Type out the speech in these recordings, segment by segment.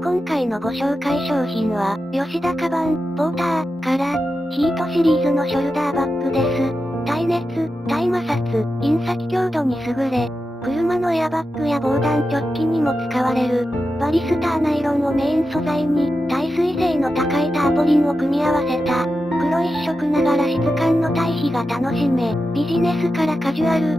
今回のご紹介商品は、吉田カバン、ポーター、から、ヒートシリーズのショルダーバッグです。耐熱、耐摩擦、印刷強度に優れ、車のエアバッグや防弾チョッキにも使われる、バリスターナイロンをメイン素材に、耐水性の高いターポリンを組み合わせた、黒一色ながら質感の対比が楽しめ、ビジネスからカジュアル、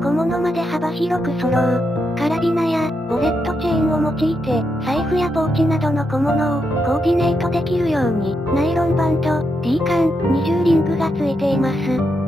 小物まで幅広く揃う。カラビナや、ウォやポーチなどの小物を、コーディネートできるように、ナイロンバンド、D 缶、二重リングがついています。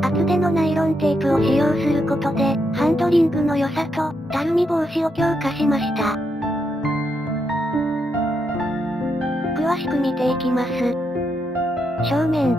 厚手のナイロンテープを使用することで、ハンドリングの良さと、たるみ防止を強化しました。詳しく見ていきます。正面。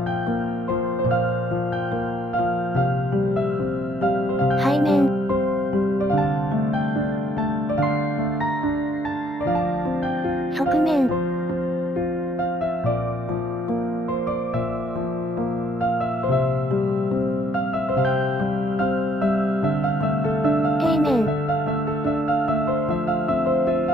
側面。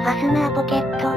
ファスナーポケット。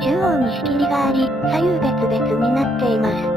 中央に仕切りがあり、左右別々になっています。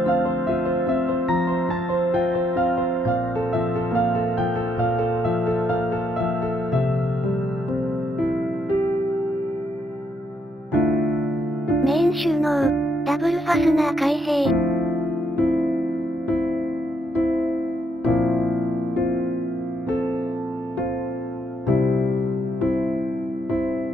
収納、ダブルファスナー開閉。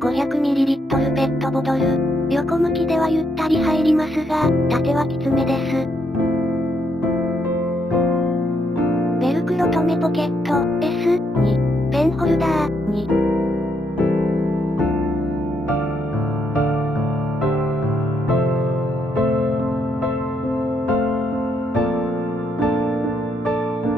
500ml ペットボトル。横向きではゆったり入りますが、縦はきつめです。ベルクロ留めポケット、S、2、ペンホルダー、2。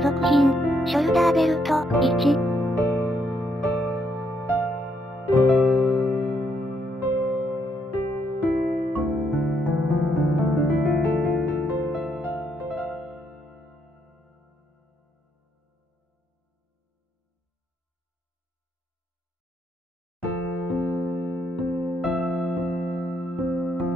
付属品ショルダーベルト、1。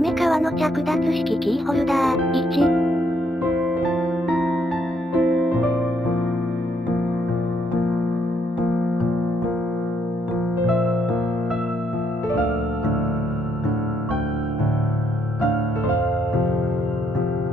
品、ヌメ革の着脱式キーホルダー、1。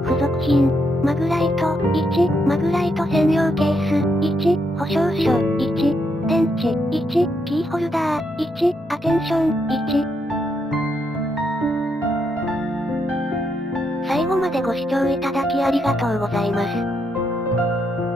付属品、マグライト、1、マグライト専用ケース、1、保証書、1、電池、1、キーホルダー、1、アテンション、1、までご視聴いただきありがとうございます。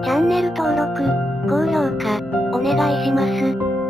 チャンネル登録、高評価、お願いします。